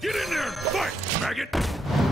Get in there and fight, maggot!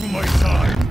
To my side!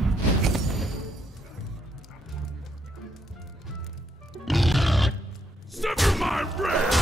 Sever my wrath!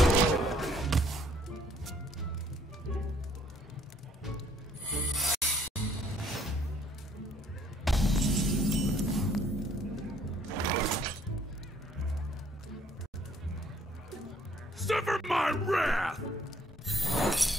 Sever my wrath!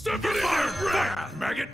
Sever my wrath, maggot!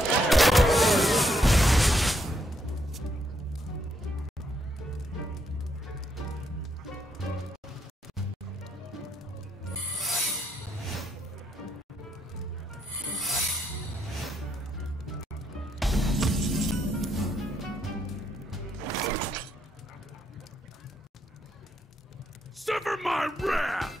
Sever my wrath!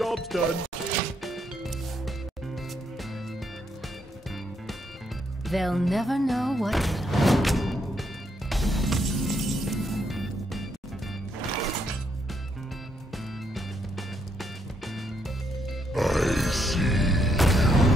Job's done. They'll never know what hit 'em.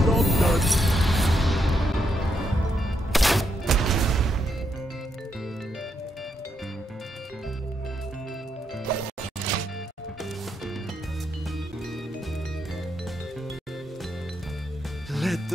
Job's done.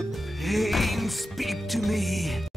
The pain speak to me.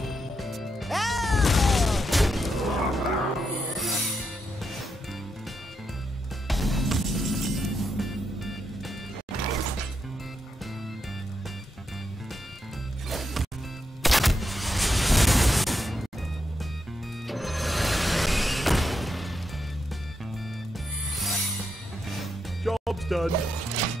Job's done.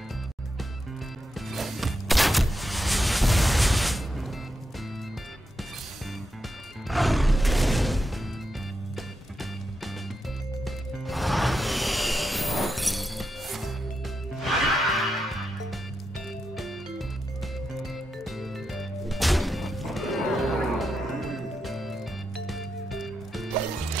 Let's go.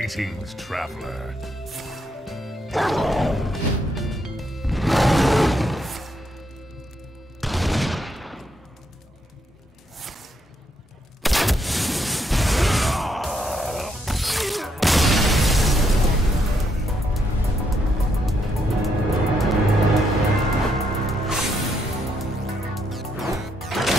Greetings, traveler.